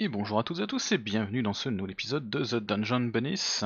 Et bonjour à toutes et à tous et bienvenue dans ce nouvel épisode de The Dungeon Bunnies.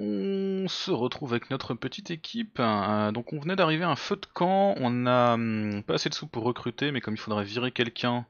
On se retrouve avec notre petite équipe. Euh, donc on venait d'arriver à un feu de camp, on a hum, pas assez de sous pour recruter, mais comme il faudrait virer quelqu'un,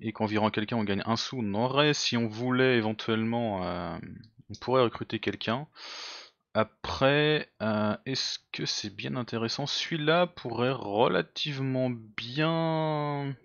et qu'en virant quelqu'un on gagne un sou, on aurait, si on voulait éventuellement, euh, on pourrait recruter quelqu'un. Après, euh, est-ce que c'est bien intéressant? Celui-là pourrait relativement bien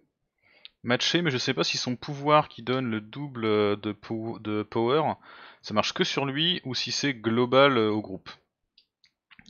matcher, mais je sais pas si son pouvoir qui donne le double de, de power, ça marche que sur lui ou si c'est global euh, au groupe.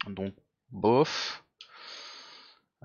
Donc, bof.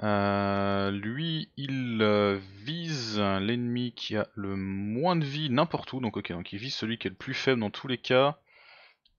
Euh, lui, il euh, vise l'ennemi qui a le moins de vie n'importe où, donc ok, donc il vise celui qui est le plus faible dans tous les cas.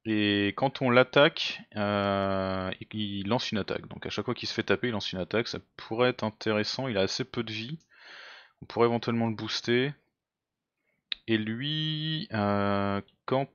Et quand on l'attaque, il lance une attaque. Donc à chaque fois qu'il se fait taper, il lance une attaque. Ça pourrait être intéressant. Il a assez peu de vie. On pourrait éventuellement le booster. Et lui, euh, quand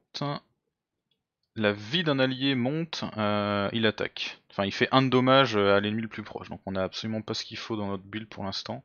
la vie d'un allié monte, euh, il attaque. Enfin, il fait un de dommage à l'ennemi le plus proche. Donc on n'a absolument pas ce qu'il faut dans notre build pour l'instant.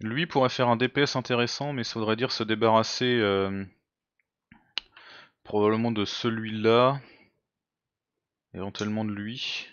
Lui pourrait faire un DPS intéressant, mais ça voudrait dire se débarrasser euh, probablement de celui-là. Éventuellement de lui.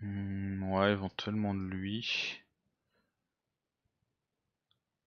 Hmm, ouais, éventuellement de lui.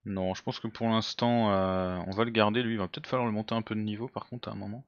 Non, je pense que pour l'instant, euh, on va le garder. Lui, il va peut-être falloir le monter un peu de niveau par contre à un moment.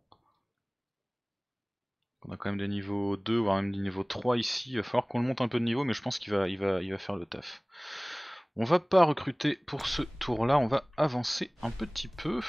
On a quand même des niveaux 2, voire même des niveaux 3 ici. Il va falloir qu'on le monte un peu de niveau, mais je pense qu'il va, va, faire le taf. On va pas recruter pour ce tour-là, on va avancer un petit peu.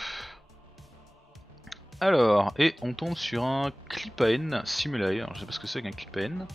Alors, et on tombe sur un clip N simulator. Je sais pas ce que c'est qu'un clip N.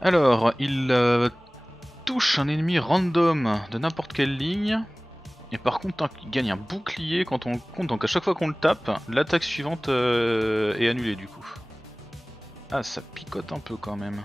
Alors, il euh, touche un ennemi random de n'importe quelle ligne. Et par contre, il gagne un bouclier quand on compte. Donc à chaque fois qu'on le tape, l'attaque suivante euh, est annulée du coup. Ah, ça picote un peu quand même.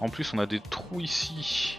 En plus, on a des trous ici.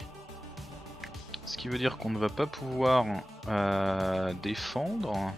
Ce qui veut dire qu'on ne va pas pouvoir euh, défendre.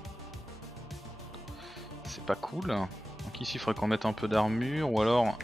C'est pas cool. Donc ici, il faudrait qu'on mette un peu d'armure ou alors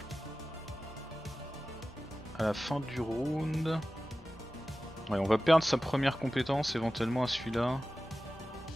à la fin du round. On va perdre sa première compétence éventuellement à celui-là.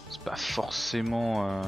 C'est pas forcément euh,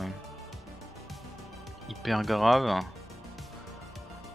hyper grave.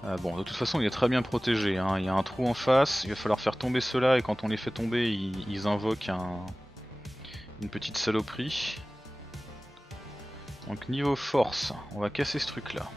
Euh, bon, de toute façon, il est très bien protégé. Hein. Il y a un trou en face, il va falloir faire tomber ceux-là, et quand on les fait tomber, ils, invoquent une petite saloperie. Donc niveau force, on va casser ce truc là.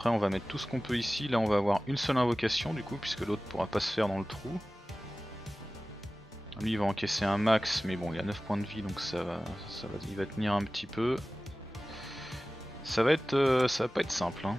Après on va mettre tout ce qu'on peut ici, là on va avoir une seule invocation du coup puisque l'autre pourra pas se faire dans le trou. Lui il va encaisser un max mais bon il a 9 points de vie donc ça va, ça va il va tenir un petit peu. Ça va être euh, ça va pas être simple hein.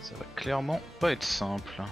Ça va clairement pas être simple.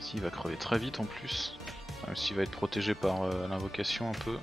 S'il va crever très vite en plus. Même s'il va être protégé par euh, l'invocation un peu.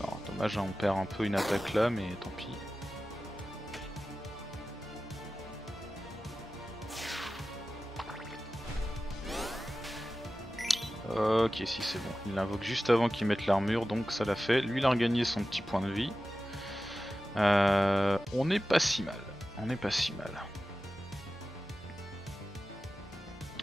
Alors, dommage, hein, on perd un peu une attaque là, mais tant pis. Ok, si c'est bon. Il l'invoque juste avant qu'il mette l'armure, donc ça l'a fait. Lui, il a regagné son petit point de vie. Euh, on n'est pas si mal. On n'est pas si mal.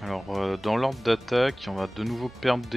Alors euh, dans l'ordre d'attaque, on va de nouveau perdre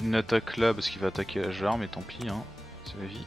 une attaque là parce qu'il va attaquer la jarre, mais tant pis, hein, c'est la vie.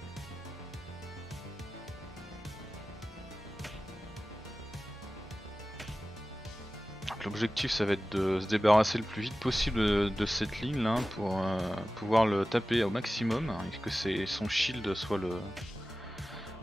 L'objectif ça va être de se débarrasser le plus vite possible de, cette ligne là pour euh, pouvoir le taper au maximum et que son shield soit le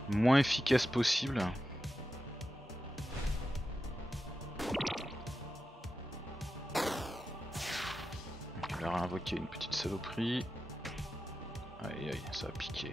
moins efficace possible. Invoquer une petite saloperie. Aïe aïe, ça a piqué.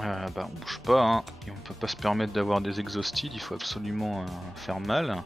Euh, bah on bouge pas hein. et on peut pas se permettre d'avoir des exhaustides, il faut absolument euh, faire mal.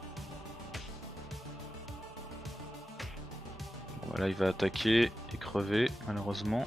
voilà il va attaquer et crever malheureusement.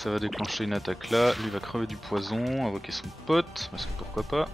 Ça va déclencher une attaque là, lui va crever du poison, invoquer son pote, parce que pourquoi pas.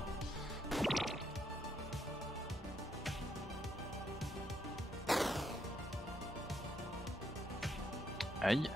Aïe.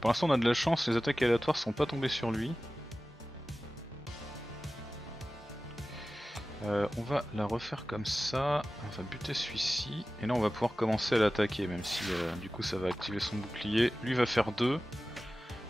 Pour l'instant on a de la chance, les attaques aléatoires sont pas tombées sur lui. On va la refaire comme ça, on va buter celui-ci, et là on va pouvoir commencer à l'attaquer, même si euh, du coup ça va activer son bouclier. Lui va faire 2,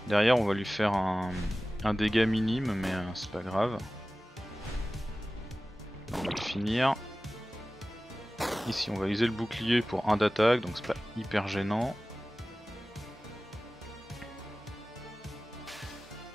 derrière on va lui faire un, dégât minime, mais euh, c'est pas grave. On va le finir. Ici on va user le bouclier pour un d'attaque, donc c'est pas hyper gênant.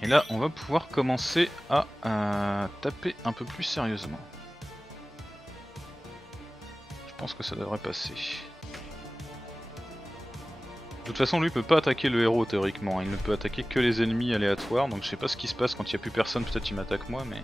Et là, on va pouvoir commencer à taper un peu plus sérieusement. Pense que ça devrait passer. De toute façon, lui peut pas attaquer le héros théoriquement, il ne peut attaquer que les ennemis aléatoires, donc je sais pas ce qui se passe quand il n'y a plus personne, peut-être il m'attaque moi, mais...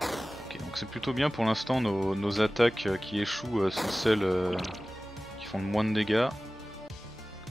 Ok, donc c'est plutôt bien pour l'instant, nos, attaques euh, qui échouent euh, sont celles euh, qui font le moins de dégâts.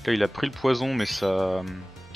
Là il a pris le poison, mais ça...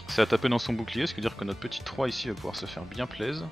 Ça a tapé dans son bouclier, ce qui veut dire que notre petit 3 ici va pouvoir se faire bien plaise.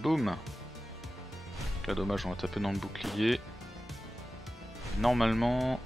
Boum Là dommage, on va taper dans le bouclier. Normalement,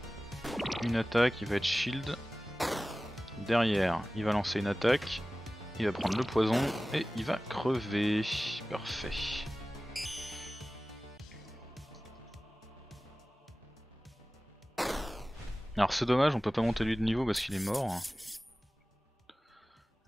une attaque, il va être shield. Derrière, il va lancer une attaque. Il va prendre le poison et il va crever. Parfait. Alors c'est dommage, on peut pas monter lui de niveau parce qu'il est mort.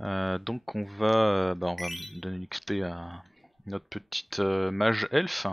Euh, donc on va, euh, bah, on va donner une XP à notre petite euh, mage elfe.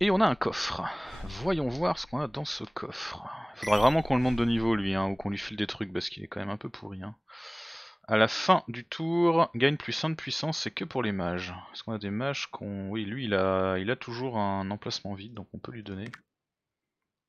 Et on a un coffre. Voyons voir ce qu'on a dans ce coffre. Il faudrait vraiment qu'on le monte de niveau lui, hein, ou qu'on lui file des trucs parce qu'il est quand même un peu pourri. Hein. À la fin du tour, gagne plus 1 de puissance, c'est que pour les mages. Est-ce qu'on a des mages qu'on... Oui, lui il a, il a toujours un emplacement vide, donc on peut lui donner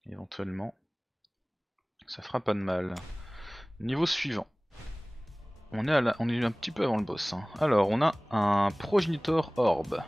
éventuellement. Ça fera pas de mal. Niveau suivant. On est, un petit peu avant le boss. Hein. Alors, on a un Progenitor Orb.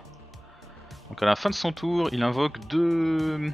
Donc à la fin de son tour, il invoque deux,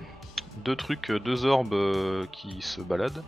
deux trucs, deux orbes euh, qui se baladent.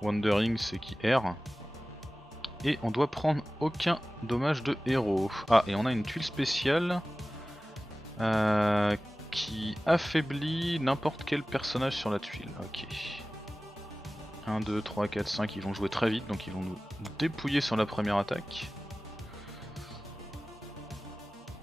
Wandering, c'est qui erre. Et on doit prendre aucun dommage de héros. Ah, et on a une tuile spéciale euh, qui affaiblit n'importe quel personnage sur la tuile. Ok. 1, 2, 3, 4, 5, ils vont jouer très vite, donc ils vont nous dépouiller sur la première attaque.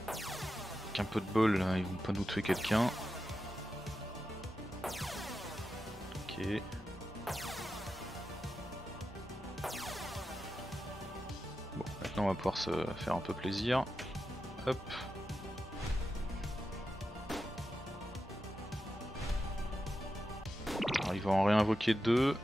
Avec un peu de bol, ils vont pas nous tuer quelqu'un. Ok. Bon, maintenant on va pouvoir se faire un peu plaisir. Hop. il va en réinvoquer deux.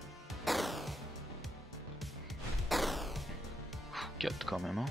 Quand même. Hein.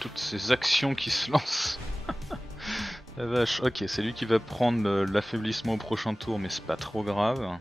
Toutes ces actions qui se lancent. La vache, ok, c'est lui qui va prendre l'affaiblissement au prochain tour, mais c'est pas trop grave.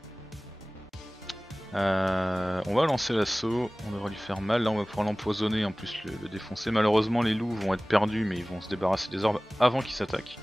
Euh, on va lancer l'assaut, on devrait lui faire mal, là on va pouvoir l'empoisonner en plus le, défoncer. Malheureusement les loups vont être perdus mais ils vont se débarrasser des orbes avant qu'ils s'attaquent.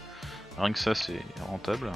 Rien que ça c'est rentable.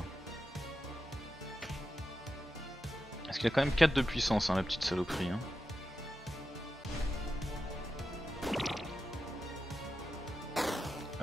Est-ce qu'il a quand même 4 de puissance hein, la petite saloperie hein.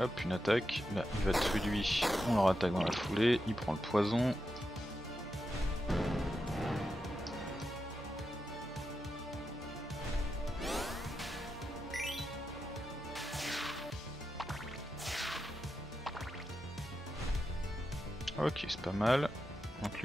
Hop, une attaque, là il va tuer lui, on le attaque dans la foulée, il prend le poison,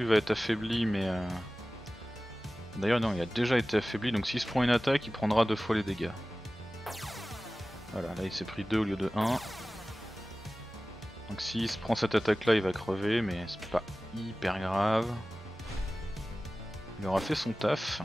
va être affaibli, mais... Euh, d'ailleurs non, il a déjà été affaibli, donc s'il se prend une attaque, il prendra deux fois les dégâts. Voilà, là il s'est pris 2 au lieu de 1. Donc s'il se prend cette attaque là, il va crever, mais c'est pas hyper grave. Il aura fait son taf.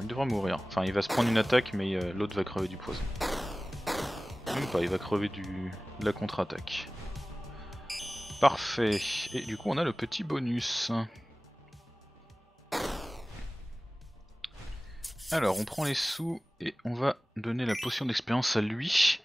il devrait mourir. Enfin, il va se prendre une attaque, mais euh, l'autre va crever du poison. Même pas, il va crever du... de la contre-attaque. Parfait. Et du coup on a le petit bonus. Alors on prend les sous et on va donner la potion d'expérience à lui.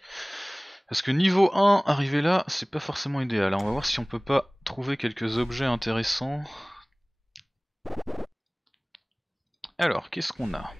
Parce que niveau 1, arriver là, c'est pas forcément idéal. On va voir si on peut pas trouver quelques objets intéressants. Alors, qu'est-ce qu'on a?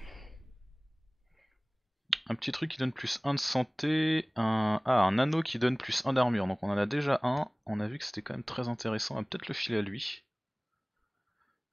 Un petit truc qui donne plus 1 de santé, un... Ah, un anneau qui donne plus 1 d'armure, donc on en a déjà un, on a vu que c'était quand même très intéressant, on va peut-être le filer à lui.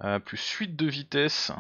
Euh, plus 8 de vitesse,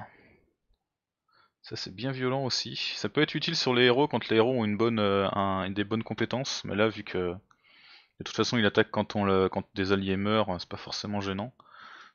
ça c'est bien violent aussi. Ça peut être utile sur les héros quand les héros ont une bonne, euh, des bonnes compétences, mais là vu que de toute façon il attaque quand, on quand des alliés meurent, c'est pas forcément gênant.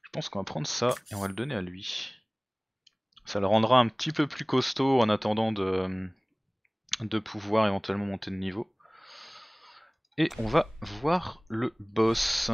Je pense qu'on va prendre ça et on va le donner à lui. Ça le rendra un petit peu plus costaud en attendant de, de pouvoir éventuellement monter de niveau. Et on va voir le boss.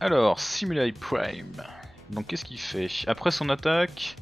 Alors, Simulate Prime. Donc qu'est-ce qu'il fait? Après son attaque,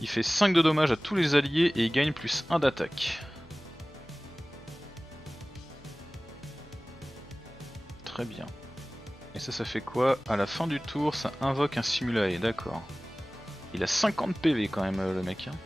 il fait 5 de dommages à tous les alliés et il gagne plus 1 d'attaque. Très bien. Et ça, ça fait quoi? À la fin du tour, ça invoque un simulae, d'accord. Il a 50 PV quand même, le mec. Hein.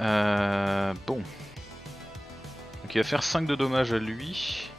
Euh, bon. Donc il va faire 5 de dommages à lui.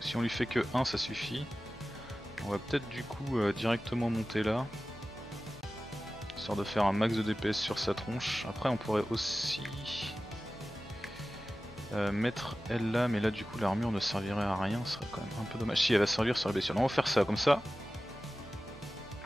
Si on lui fait que 1, ça suffit. On va peut-être du coup euh, directement monter là. Histoire de faire un max de DPS sur sa tronche. Après on pourrait aussi euh, mettre elle là, mais là du coup l'armure ne servirait à rien, ce serait quand même un peu dommage. Si elle va servir sur la blessure. on va faire ça comme ça.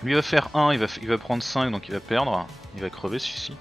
Lui va faire 1, il va, il va prendre 5 donc il va perdre, il va crever celui-ci.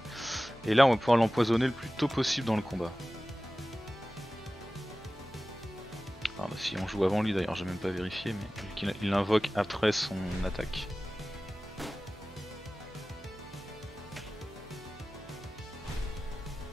Et là on va pouvoir l'empoisonner le plus tôt possible dans le combat. Ah, bah, si on joue avant lui d'ailleurs, j'ai même pas vérifié, mais vu qu'il l'invoque après son attaque.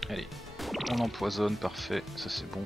Allez, on l'empoisonne, parfait, ça c'est bon.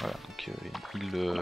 Voilà, donc euh, il, le...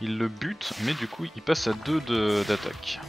il le bute, mais du coup il passe à 2 d'attaque.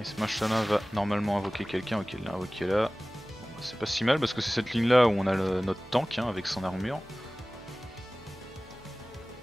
Et ce machin là va normalement invoquer quelqu'un, ok il l'a invoqué là. Bah, c'est pas si mal parce que c'est cette ligne là où on a notre tank hein, avec son armure.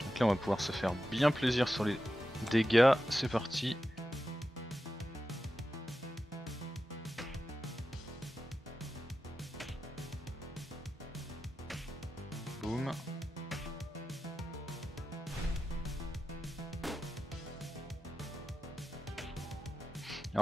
Donc là on va pouvoir se faire bien plaisir sur les dégâts, c'est parti.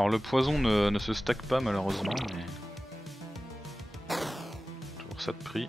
Alors le poison ne, se stack pas malheureusement, mais toujours ça de prix.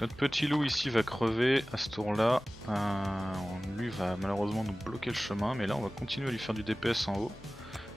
notre petit loup ici va crever à ce tour là, euh, lui va malheureusement nous bloquer le chemin, mais là on va continuer à lui faire du DPS en haut.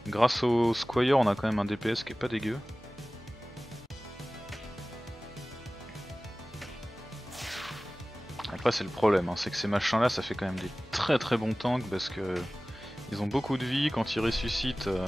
Grâce au Squire on a quand même un DPS qui est pas dégueu. C'est le problème, hein. c'est que ces machins là ça fait quand même des très très bons tanks parce que ils ont beaucoup de vie, quand ils ressuscitent euh,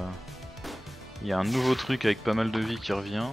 il y a un nouveau truc avec pas mal de vie qui revient.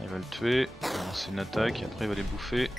Il va le tuer, lancer une attaque, après il va les bouffer.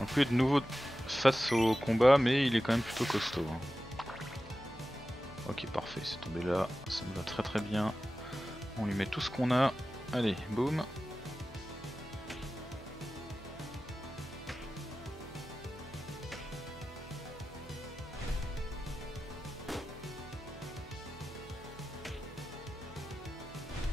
On peut être nouveau face au combat mais il est quand même plutôt costaud. Hein. Ok parfait, c'est tombé là, ça me va très très bien. On lui met tout ce qu'on a. Allez, boum.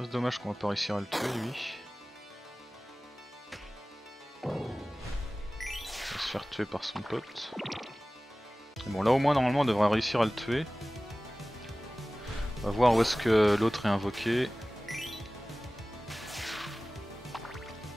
C'est dommage qu'on va pas réussir à le tuer lui. Il va se faire tuer par son pote. Bon là au moins normalement on devrait réussir à le tuer. On va voir où est-ce que l'autre est invoqué.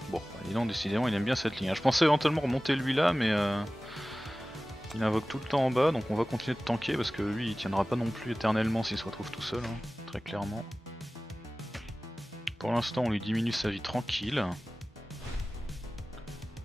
Bon, bah, dis donc décidément il aime bien cette ligne. Je pensais éventuellement remonter lui là mais euh, il invoque tout le temps en bas donc on va continuer de tanker parce que lui il tiendra pas non plus éternellement s'il se retrouve tout seul, hein, très clairement. Pour l'instant on lui diminue sa vie tranquille.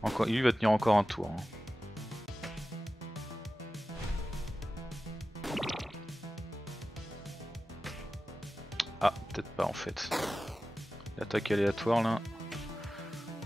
Encore, lui va tenir encore un tour. hein. En fait. L'attaque aléatoire là.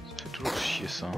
Ça fait toujours chier ça.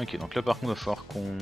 Ok, donc là par contre il va falloir qu'on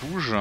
bouge.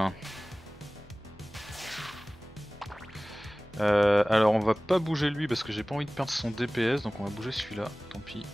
Euh, alors on va pas bouger lui parce que j'ai pas envie de perdre son DPS donc on va bouger celui-là, tant pis.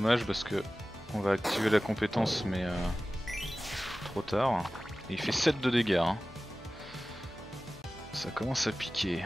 Dommage parce que on va activer la compétence mais euh, trop tard. Et il fait 7 de dégâts. hein. Ça commence à piquer.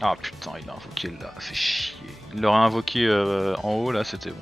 Ah putain, il a invoqué là, fait chier. Il l'aurait invoqué euh, en haut là, c'était bon.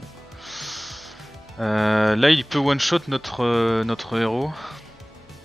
Euh, là, il peut one shot notre euh, notre héros.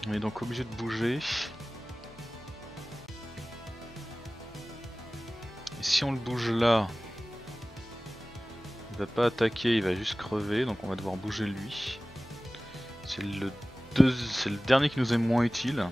On est donc obligé de bouger. Si on le bouge là, il va pas attaquer, il va juste crever, donc on va devoir bouger lui. C'est le dernier qui nous est moins utile.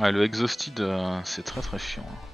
Ouais, le exhausted, euh, c'est très très chiant. hein.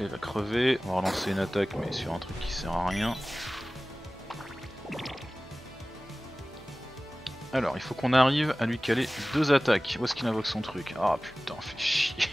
Va crever, on va relancer une attaque mais sur un truc qui sert à rien. Alors il faut qu'on arrive à lui caler deux attaques. Où est-ce qu'il invoque son truc Ah putain, fait chier.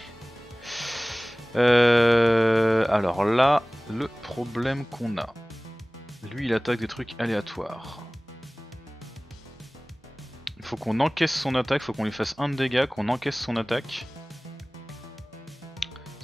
Euh, alors là, le problème qu'on a. Lui il attaque des trucs aléatoires. Il faut qu'on encaisse son attaque, faut qu'on lui fasse un de dégâts, qu'on encaisse son attaque.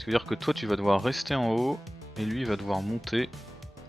Veut dire que toi tu vas devoir rester en haut et lui il va devoir monter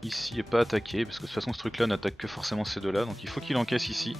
ici et pas attaquer parce que de toute façon ce truc là n'attaque que forcément ces deux là donc il faut qu'il encaisse ici.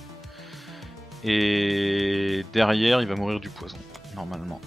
Et derrière il va mourir du poison normalement.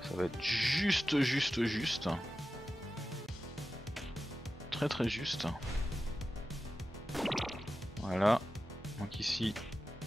Ça va être juste juste juste. Très très juste. Voilà. Donc ici,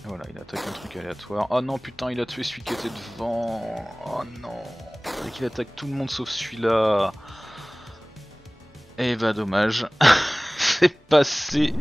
voilà, il attaque un truc aléatoire. Oh non, putain, il a tué celui qui était devant. Oh non. Fallait qu'il attaque tout le monde sauf celui-là. Et bah dommage. C'est passé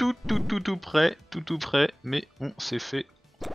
tout tout tout tout près, tout tout près, mais on s'est fait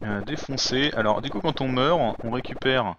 euh, défoncer. Alors du coup quand on meurt, on récupère,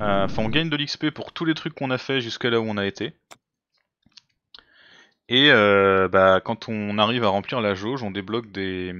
euh, enfin on gagne de l'XP pour tous les trucs qu'on a fait jusqu'à là où on a été. Et euh, bah, quand on arrive à remplir la jauge, on débloque des,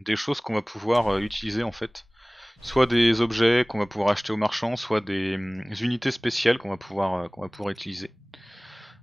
des choses qu'on va pouvoir utiliser en fait. Soit des objets qu'on va pouvoir acheter aux marchands, soit des hum, unités spéciales qu'on va pouvoir euh, utiliser.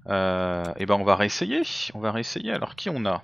Euh, et ben on va réessayer, on va réessayer. Alors qui on a?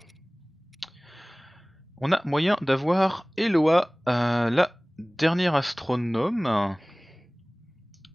On a moyen d'avoir Eloa, euh, la dernière astronome.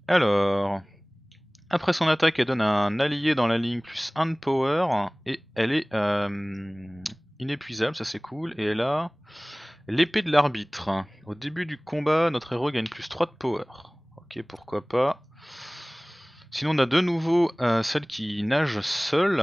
Alors, après son attaque, elle donne un allié dans la ligne plus 1 de power et elle est inépuisable, ça c'est cool. Et elle a l'épée de l'arbitre. Au début du combat, notre héros gagne plus 3 de power. Ok, pourquoi pas. Sinon, on a de nouveau celle qui nage seule.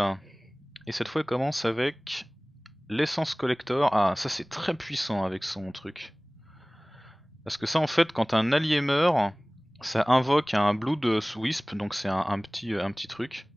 Et cette fois, elle commence avec l'essence collector. Ah, ça c'est très puissant avec son truc. Parce que ça, en fait, quand un allié meurt, ça invoque un Blood Wisp, donc c'est un, petit, truc.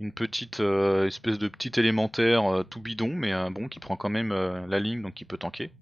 Une petite euh, espèce de petit élémentaire euh, tout bidon, mais euh, bon, qui prend quand même la ligne, donc qui peut tanker.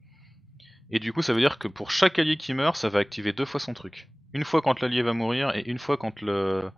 Et du coup, ça veut dire que pour chaque allié qui meurt, ça va activer deux fois son truc. Une fois quand l'allié va mourir, et une fois quand le,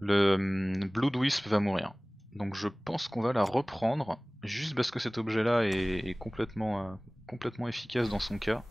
le hum, Blood Wisp va mourir. Donc je pense qu'on va la reprendre, juste parce que cet objet-là est, complètement, euh, complètement efficace dans son cas.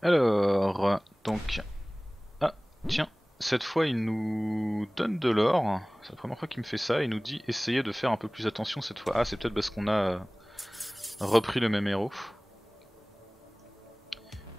Alors, donc... Ah, tiens, cette fois il nous donne de l'or. C'est la première fois qu'il me fait ça. Il nous dit essayez de faire un peu plus attention cette fois. Ah, c'est peut-être parce qu'on a repris le même héros.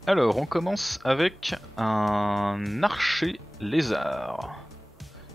Alors, on commence avec un archer lézard.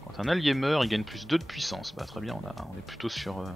Quand un allié meurt, il gagne plus 2 de puissance. Bah très bien, on, est plutôt sur, euh,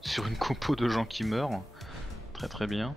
sur une compo de gens qui meurent. Très très bien.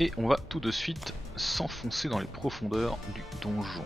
Et on va tout de suite s'enfoncer dans les profondeurs du donjon.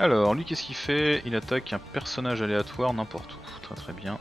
Alors, lui qu'est-ce qu'il fait? Il attaque un personnage aléatoire n'importe où. Très très bien.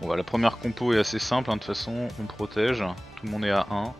Bon bah la première compo est assez simple, hein, de toute façon on protège, tout le monde est à 1.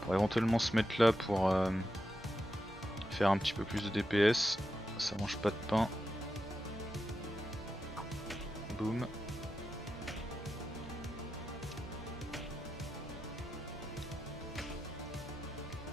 Pour éventuellement se mettre là pour euh, faire un petit peu plus de DPS, ça mange pas de pain. Boum.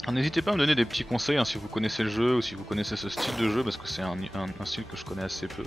N'hésitez pas à me donner des petits conseils hein, si vous connaissez le jeu ou si vous connaissez ce style de jeu parce que c'est un, style que je connais assez peu.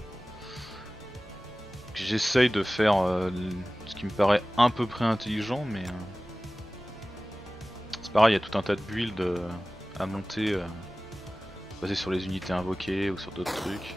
J'essaye de faire euh, ce qui me paraît un peu près intelligent mais... Euh, c'est pareil, il y a tout un tas de builds euh, à monter basés sur les unités invoquées ou sur d'autres trucs.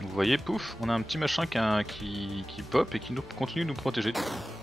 Vous voyez, pouf, on a un petit machin qui, qui, pop et qui nous continue de nous protéger du coup.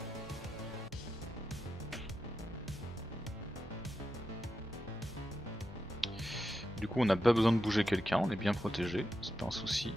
Coup on n'a pas besoin de bouger quelqu'un, on est bien protégé, c'est pas un souci. De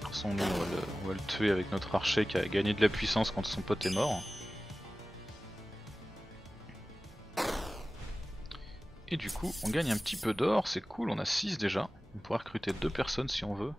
toute façon on va, le, tuer avec notre archer qui a gagné de la puissance quand son pote est mort. Et du coup on gagne un petit peu d'or, c'est cool, on a 6 déjà. On pourra recruter deux personnes si on veut.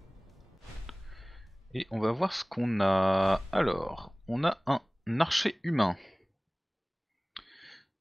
Et on va voir ce qu'on a. Alors, on a un archer humain.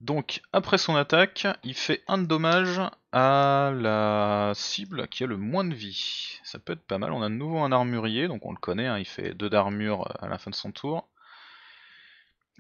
Donc après son attaque, il fait un dommage à la cible qui a le moins de vie. Ça peut être pas mal, on a de nouveau un armurier, donc on le connaît, hein, il fait 2 d'armure à la fin de son tour.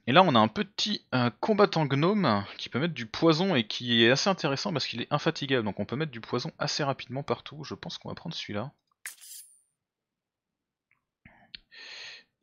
Et là on a un petit euh, combattant gnome qui peut mettre du poison et qui est assez intéressant parce qu'il est infatigable, donc on peut mettre du poison assez rapidement partout. Je pense qu'on va prendre celui-là.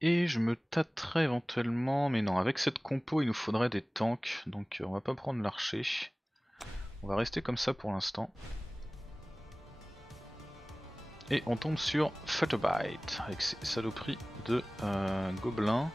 Et je me tâterai éventuellement, mais non, avec cette compo il nous faudrait des tanks, donc euh, on va pas prendre l'archer. On va rester comme ça pour l'instant. Et on tombe sur Futterbite, avec ses saloperies de euh, gobelins.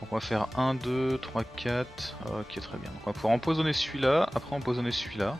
Donc on va faire 1, 2, 3, 4, ok très bien. Donc on va pouvoir empoisonner celui-là, après empoisonner celui-là.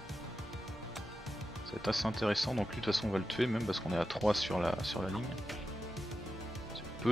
Ça va être assez intéressant, donc lui de toute façon on va le tuer même parce qu'on est à 3 sur la, sur la ligne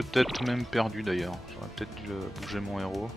peut-être même perdu d'ailleurs. J'aurais peut-être dû bouger mon héros.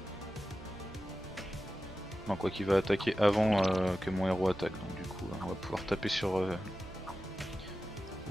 Non, quoi qu'il va attaquer avant euh, que mon héros attaque. Donc du coup, on va pouvoir taper sur euh,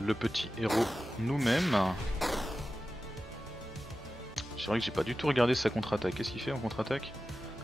le petit héros nous-mêmes. C'est vrai que j'ai pas du tout regardé sa contre-attaque. Qu'est-ce qu'il fait en contre-attaque?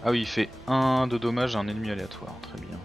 Ah oui, il fait 1 de dommage à un ennemi aléatoire. Très bien.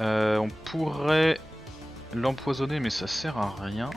Euh, on pourrait l'empoisonner, mais ça sert à rien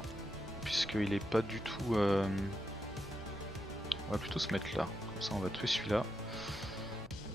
puisqu'il est pas du tout... On va plutôt se mettre là, comme ça on va tuer celui-là.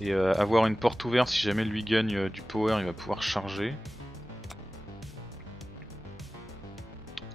Et euh, avoir une porte ouverte, si jamais lui gagne euh, du power, il va pouvoir charger.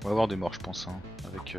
On va avoir des morts je pense, hein, avec...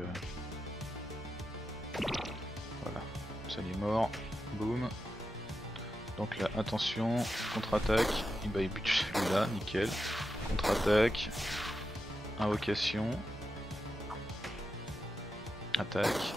Voilà, ça il est mort, boum. Donc là, attention, contre-attaque, bah, il bute celui-là, nickel. Contre-attaque, invocation, Attaque.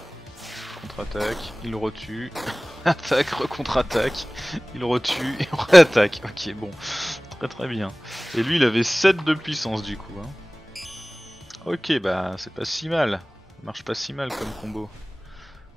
Contre-attaque. Il retue. attaque, re-contre-attaque. Il retue et re-attaque. Ok, bon. Très très bien. Et lui, il avait 7 de puissance du coup. Hein. Ok, bah c'est pas si mal. Ça marche pas si mal comme combo.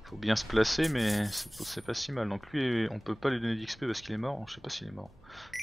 Faut bien se placer, mais c'est pas si mal. Donc lui, on peut pas lui donner d'XP parce qu'il est mort. Je sais pas s'il est mort.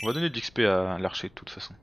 On va donner d'XP à l'archer de toute façon.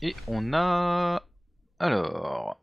Et on a alors,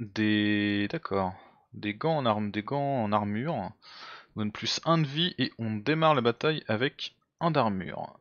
des... D'accord. Des gants en arme, des gants en armure. On donne plus 1 de vie et on démarre la bataille avec 1 d'armure.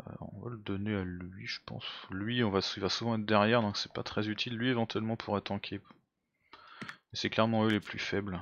Euh, on va le donner à lui, je pense. Lui, on va, il va souvent être derrière, donc c'est pas très utile. Lui, éventuellement, pourrait tanker. Mais c'est clairement eux les plus faibles.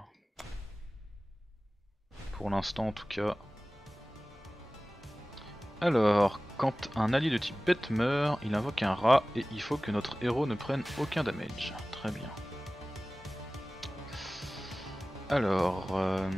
Pour l'instant, en tout cas. Alors, quand un allié de type bête meurt, il invoque un rat et il faut que notre héros ne prenne aucun damage. Très bien. Alors... Euh...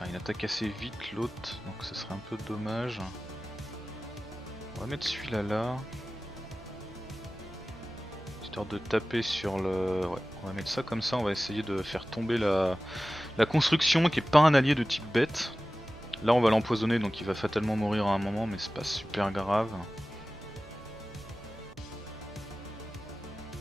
Ah, il attaque assez vite l'autre, donc ce serait un peu dommage. On va mettre celui-là là. Histoire de taper sur le... Ouais, on va mettre ça comme ça, on va essayer de faire tomber la, la construction qui est pas un allié de type bête. Là on va l'empoisonner donc il va fatalement mourir à un moment mais c'est pas super grave.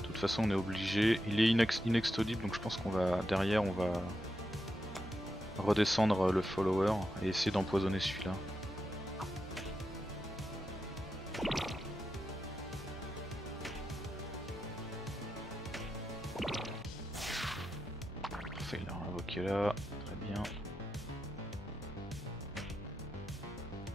De toute façon on est obligé. Il est inex donc je pense qu'on va derrière on va redescendre le follower et essayer d'empoisonner celui-là.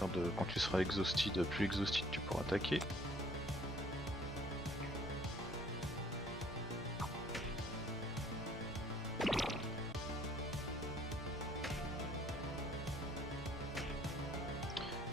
Quand tu seras exhausted, plus exhausted, tu pourras attaquer.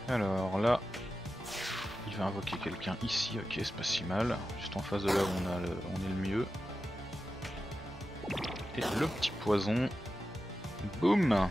Alors là, il va invoquer quelqu'un ici, ok c'est pas si mal, juste en face de là où on, a on est le mieux. Et le petit poison, boum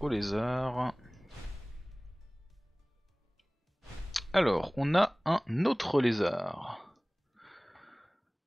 au lézard. Alors, on a un autre lézard.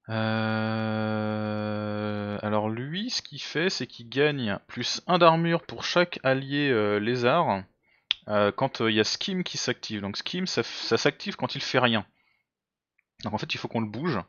Euh, alors lui, ce qu'il fait, c'est qu'il gagne plus 1 d'armure pour chaque allié euh, lézard euh, quand il y a Skim qui s'active. Donc Skim, ça, s'active quand il fait rien. Donc en fait, il faut qu'on le bouge.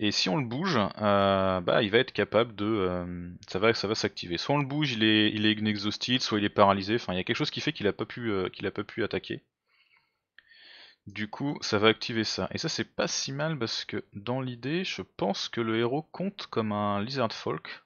Et si on le bouge, bah, il va être capable de... ça va, ça va s'activer. Soit on le bouge, il est, il est soit il est paralysé. Enfin, il y a quelque chose qui fait qu'il a, pas pu, a pas pu attaquer. Du coup, ça va activer ça. Et ça, c'est pas si mal parce que dans l'idée, je pense que le héros compte comme un Lizard Folk.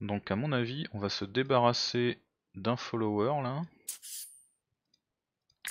Donc, à mon avis, on va se débarrasser d'un follower là.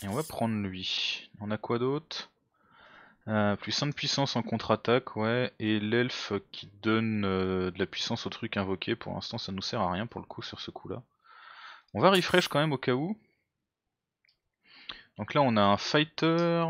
Et on va prendre lui. On a quoi d'autre? Euh, Plus 5 de puissance en contre-attaque, ouais. Et l'elfe qui donne euh, de la puissance au truc invoqué. Pour l'instant, ça nous sert à rien pour le coup sur ce coup là. On va refresh quand même au cas où. Donc là on a un fighter,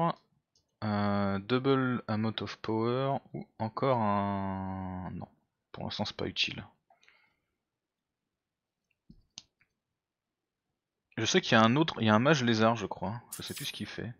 un double amount of power ou encore un... Non, pour l'instant c'est pas utile. Je sais qu'il y a un autre, il y a un mage lézard je crois, je sais plus ce qu'il fait.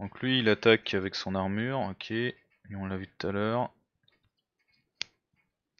Donc lui il attaque avec son armure, ok, et on l'a vu tout à l'heure.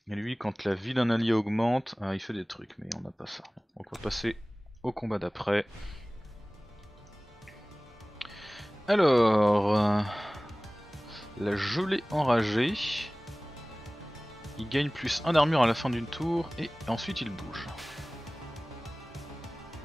Mais lui quand la vie d'un allié augmente, ah, il fait des trucs mais on n'a pas ça. Donc on va passer au combat d'après. Alors, euh, la gelée enragée. Il gagne plus 1 d'armure à la fin d'une tour et ensuite il bouge.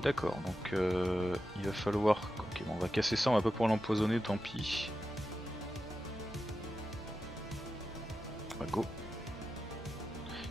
D'accord, donc euh, il va falloir... Ok, bon, on va casser ça, on va pas pouvoir l'empoisonner, tant pis. On va go.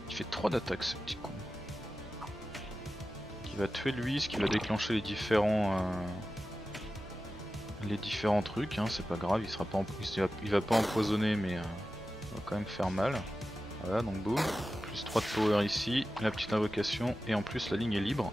Il fait 3 d'attaque ce petit con. Il va tuer lui, ce qui va déclencher les différents... Euh, les différents trucs, hein, c'est pas grave, il sera pas il, va, pas empoisonner mais euh, il va quand même faire mal. Voilà donc boum, plus 3 de power ici, la petite invocation et en plus la ligne est libre.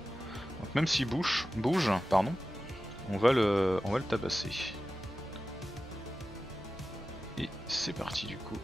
Donc même s'il bouge, bouge pardon, on va le, tabasser. Et c'est parti du coup.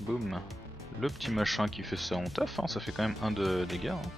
Boum. Le petit machin qui fait ça en taf, hein, ça fait quand même un de dégâts. Hein.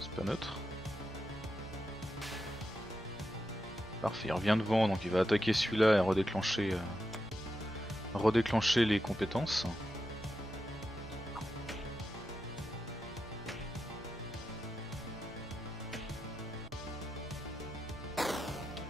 C'est pas neutre. Parfait, il revient devant, donc il va attaquer celui-là et redéclencher, euh, redéclencher les compétences.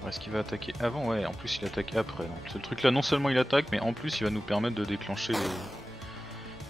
Est-ce qu'il va attaquer avant Ouais, en plus il attaque après. Donc ce truc là, non seulement il attaque, mais en plus il va nous permettre de déclencher les,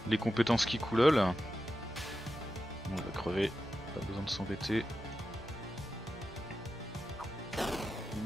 les compétences qui coulolent. On va crever, pas besoin de s'embêter.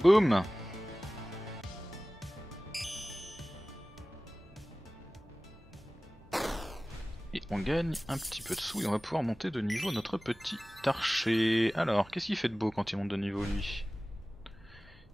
Boum Et on gagne un petit peu de sous et on va pouvoir monter de niveau notre petit archer. Alors, qu'est-ce qu'il fait de beau quand il monte de niveau lui?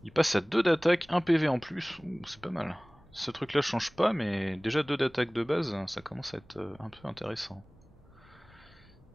Il passe à 2 d'attaque, 1 PV en plus, c'est pas mal. Ce truc là change pas, mais déjà 2 d'attaque de base, ça commence à être euh, un peu intéressant.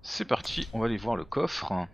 C'est parti, on va aller voir le coffre.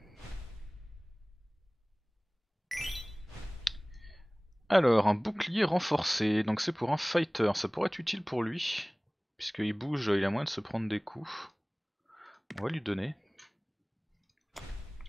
Alors, un bouclier renforcé, donc c'est pour un fighter, ça pourrait être utile pour lui, puisqu'il bouge, il a moyen de se prendre des coups. On va lui donner.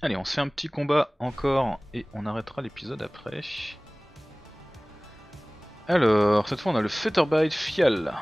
Allez, on fait un petit combat encore et on arrêtera l'épisode après. Alors, cette fois on a le Fetterbite Fial.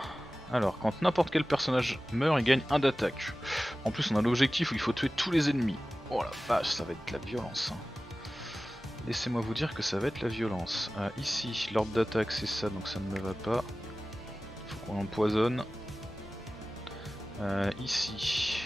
Alors, quand n'importe quel personnage meurt, il gagne un d'attaque. En plus, on a l'objectif où il faut tuer tous les ennemis. Oh la vache, ça va être de la violence. Hein. Laissez-moi vous dire que ça va être la violence. Ah, ici, l'ordre d'attaque c'est ça, donc ça ne me va pas. Faut qu'on empoisonne. Euh, ici,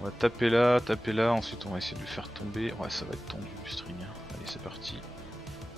on va taper là, taper là, ensuite on va essayer de lui faire tomber. Ouais, ça va être tendu le string. Allez, c'est parti.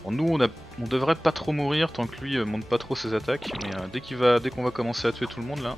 Bon, nous, on, a, devrait pas trop mourir tant que lui euh, monte pas trop ses attaques. Mais euh, dès qu'il va, dès qu'on va commencer à tuer tout le monde là,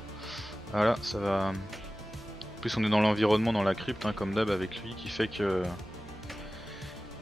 voilà, ça va. En plus, on est dans l'environnement, dans la crypte, hein, comme d'hab avec lui, qui fait que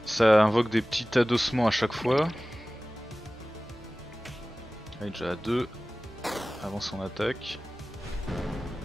ça invoque des petits adossements à chaque fois. Allez, déjà à 2 avant son attaque.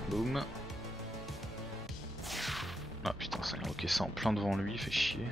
Boum. Ah putain, ça a invoqué ça en plein devant lui, fait chier.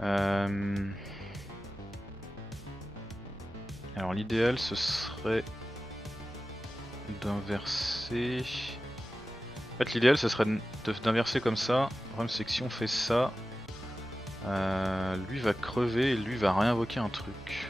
Euh, alors l'idéal ce serait d'inverser... En fait l'idéal ce serait d'inverser comme ça. Le problème c'est que si on fait ça, euh, lui va crever et lui va réinvoquer un truc.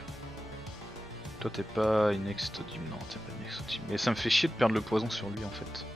Toi t'es pas inextodible, non t'es pas inextodible. Mais ça me fait chier de perdre le poison sur lui en fait.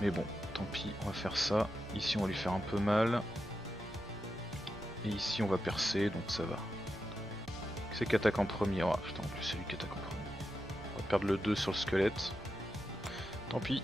Mais bon, tant pis, on va faire ça. Ici on va lui faire un peu mal. Et ici on va percer, donc ça va. C'est qui attaque en premier Oh putain, c'est lui qui attaque en premier. On va perdre le 2 sur le squelette. Tant pis.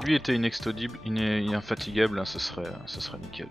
Lui était inextaudible, infatigable, hein, ce serait nickel.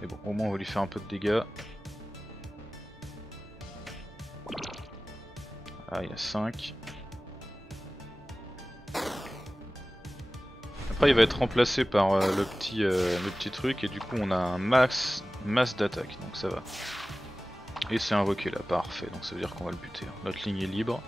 Mais bon, au moins on va lui faire un peu de dégâts. Ah, il y a 5. Après il va être remplacé par euh, le, petit, euh, le petit truc et du coup on a un max, masse d'attaque donc ça va. Et c'est invoqué là, parfait, donc ça veut dire qu'on va le buter. Hein. Notre ligne est libre.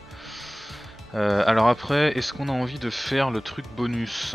Euh, alors après, est-ce qu'on a envie de faire le truc bonus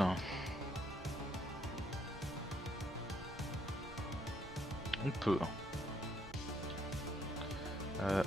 On peut.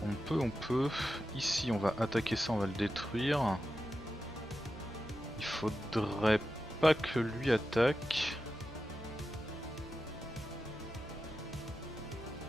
on peut, on peut. Ici on va attaquer ça, on va le détruire. Il faudrait pas que lui attaque.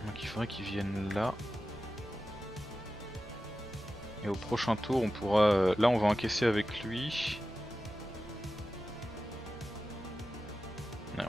Donc il faudrait qu'il vienne là. Et au prochain tour on pourra... Euh, là on va encaisser avec lui.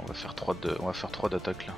on va faire 3 de... on va faire 3 d'attaque là.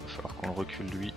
Il va falloir qu'on le recule lui.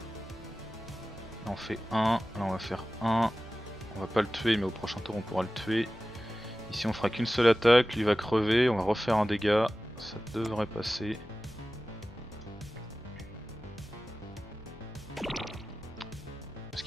Là on fait 1, là on va faire 1. On va pas le tuer mais au prochain tour on pourra le tuer. Ici on fera qu'une seule attaque, lui va crever, on va refaire un dégât, ça devrait passer.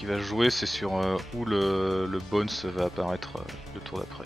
Ce qu'il va jouer c'est sur euh, où le, le bones va apparaître euh, le tour d'après.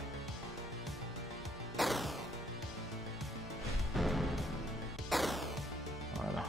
Voilà.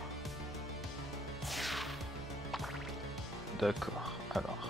D'accord, alors.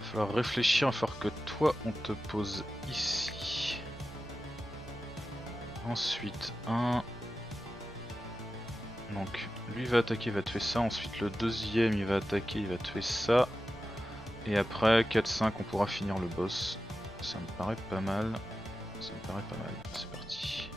Il va falloir réfléchir, il va falloir que on te pose ici. Ensuite un. Donc lui va attaquer, va tuer ça. Ensuite le deuxième il va attaquer, il va tuer ça. Et après 4-5 on pourra finir le boss. Ça me paraît pas mal. Ça me paraît pas mal. C'est parti.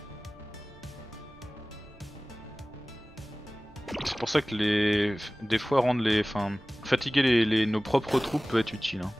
C'est pour ça que les des fois rendre les. Enfin fatiguer les, nos propres troupes peut être utile. Hein.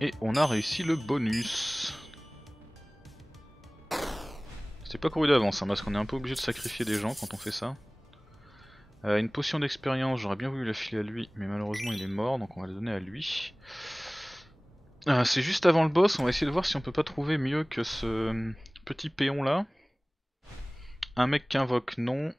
Et on a réussi le bonus. C'était pas couru d'avance, hein, parce qu'on est un peu obligé de sacrifier des gens quand on fait ça. Euh, une potion d'expérience, j'aurais bien voulu la filer à lui, mais malheureusement il est mort, donc on va la donner à lui. Euh, c'est juste avant le boss, on va essayer de voir si on peut pas trouver mieux que ce petit péon là. Un mec qui invoque non.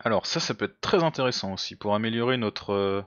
Alors ça, ça peut être très intéressant aussi pour améliorer notre...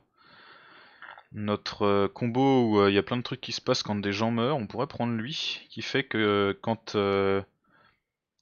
Notre euh, combo où euh, il y a plein de trucs qui se passent quand des gens meurent, on pourrait prendre lui, qui fait que euh, quand...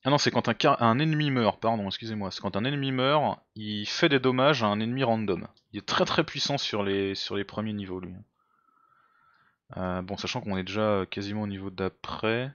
Ah non, c'est quand un, un, ennemi meurt, pardon, excusez-moi. C'est quand un ennemi meurt, il fait des dommages à un ennemi random. Il est très très puissant sur les, sur les premiers niveaux, lui. bon, sachant qu'on est déjà quasiment au niveau d'après.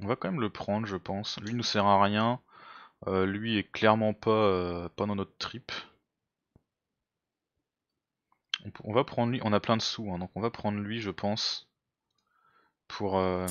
On va quand même le prendre, je pense. Lui nous sert à rien. Lui est clairement pas, pas dans notre trip. On, va prendre lui, on a plein de sous, hein, donc on va prendre lui, je pense. Pour... Euh...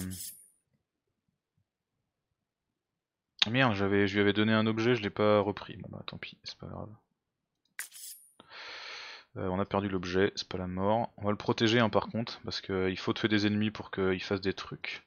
Merde, je lui avais donné un objet, je l'ai pas repris. Bon bah tant pis, c'est pas grave. Euh, on a perdu l'objet, c'est pas la mort. On va le protéger hein, par contre, parce qu'il faut tuer des ennemis pour qu'il fasse des trucs.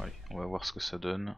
Allez, on va voir ce que ça donne.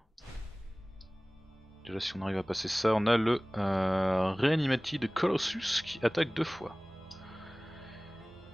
Déjà si on arrive à passer ça, on a le euh, Colossus qui attaque deux fois.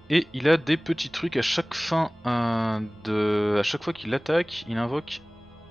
Et il a des petits trucs à chaque fin euh, de. à chaque fois qu'il attaque, il invoque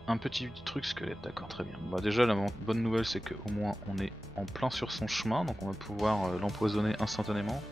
un petit truc squelette, d'accord, très bien. Bah déjà la bonne nouvelle c'est qu'au moins on est en plein sur son chemin, donc on va pouvoir euh, l'empoisonner instantanément.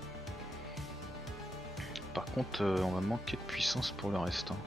Par contre euh, on va manquer de puissance pour le reste. Hein.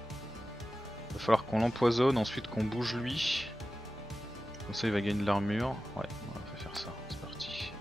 Va falloir qu'on l'empoisonne, ensuite qu'on bouge lui. Comme ça il va gagner de l'armure. Ouais, on va faire ça, c'est parti.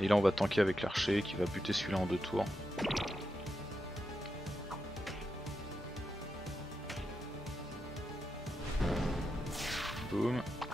Et là on va tanker avec l'archer qui va buter celui-là en deux tours.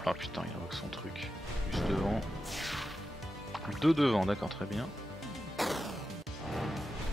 Ah putain, il invoque son truc. Juste devant. Deux devant, d'accord, très bien.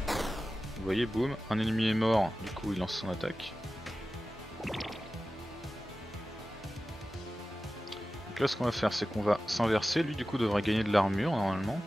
Vous voyez, boum, un ennemi est mort, du coup il lance son attaque. Donc là ce qu'on va faire c'est qu'on va s'inverser, lui du coup devrait gagner de l'armure normalement.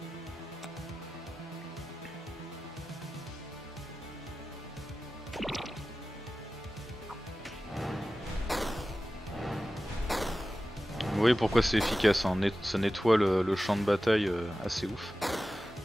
Vous voyez pourquoi c'est efficace, hein. ça nettoie le, champ de bataille euh, assez ouf.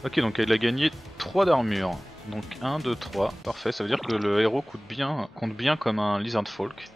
Ok, donc il a gagné 3 d'armure. Donc 1, 2, 3, parfait. Ça veut dire que le héros compte bien comme un Lizard Folk.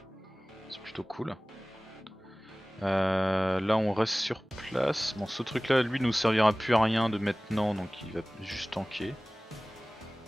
C'est plutôt cool. Euh, là on reste sur place. Bon ce truc là lui nous servira plus à rien de maintenant donc il va juste tanker.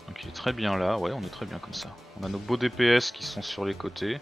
Donc il est très bien là, ouais on est très bien comme ça. On a nos beaux DPS qui sont sur les côtés.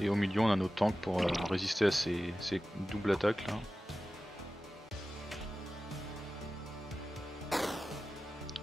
Et au milieu on a nos tanks pour euh, résister à ces, doubles attaques là.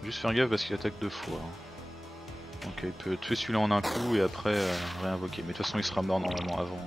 Juste faire gaffe parce qu'il attaque deux fois. Hein. Donc il peut tuer celui-là en un coup et après euh, réinvoquer. Mais de toute façon il sera mort normalement avant,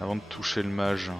avant de toucher le mage.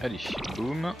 Allez, boum.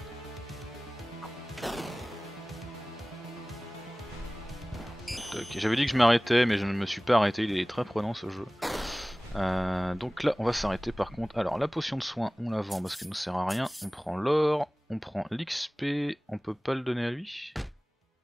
J'avais dit que je m'arrêtais, mais je ne me suis pas arrêté, il est très prenant ce jeu. Euh, donc là, on va s'arrêter par contre. Alors, la potion de soin, on la vend parce qu'elle nous sert à rien. On prend l'or, on prend l'XP, on peut pas le donner à lui.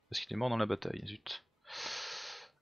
Parce qu'il est mort dans la bataille, zut.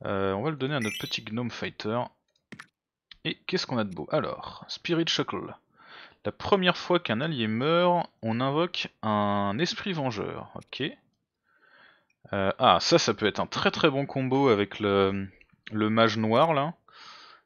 Euh, on va le donner à notre petit gnome fighter. Et qu'est-ce qu'on a de beau? Alors, Spirit Shackle. La première fois qu'un allié meurt, on invoque un esprit vengeur. Ok. Euh, ah, ça, ça peut être un très très bon combo avec le, mage noir là.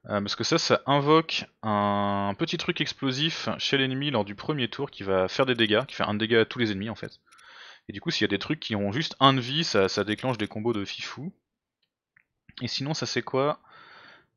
Euh, parce que ça, ça invoque un petit truc explosif chez l'ennemi lors du premier tour qui va faire des dégâts, qui fait un dégât à tous les ennemis en fait. Et du coup, s'il y a des trucs qui ont juste un de vie, ça, ça déclenche des combos de fifou. Et sinon, ça c'est quoi?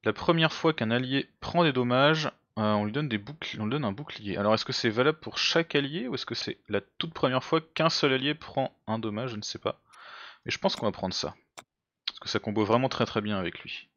La première fois qu'un allié prend des dommages, euh, on lui donne des on lui donne un bouclier. Alors est-ce que c'est valable pour chaque allié ou est-ce que c'est la toute première fois qu'un seul allié prend un dommage? Je ne sais pas. Et je pense qu'on va prendre ça. Parce que ça combo vraiment très très bien avec lui.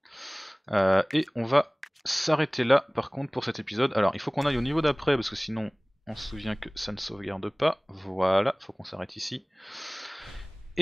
Euh, et on va s'arrêter là par contre pour cet épisode. Alors il faut qu'on aille au niveau d'après parce que sinon on se souvient que ça ne sauvegarde pas. Voilà, il faut qu'on s'arrête ici.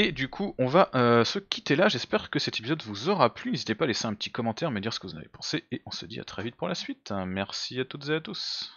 Et du coup, on va euh, se quitter là. J'espère que cet épisode vous aura plu. N'hésitez pas à laisser un petit commentaire, me dire ce que vous en avez pensé. Et on se dit à très vite pour la suite. Merci à toutes et à tous.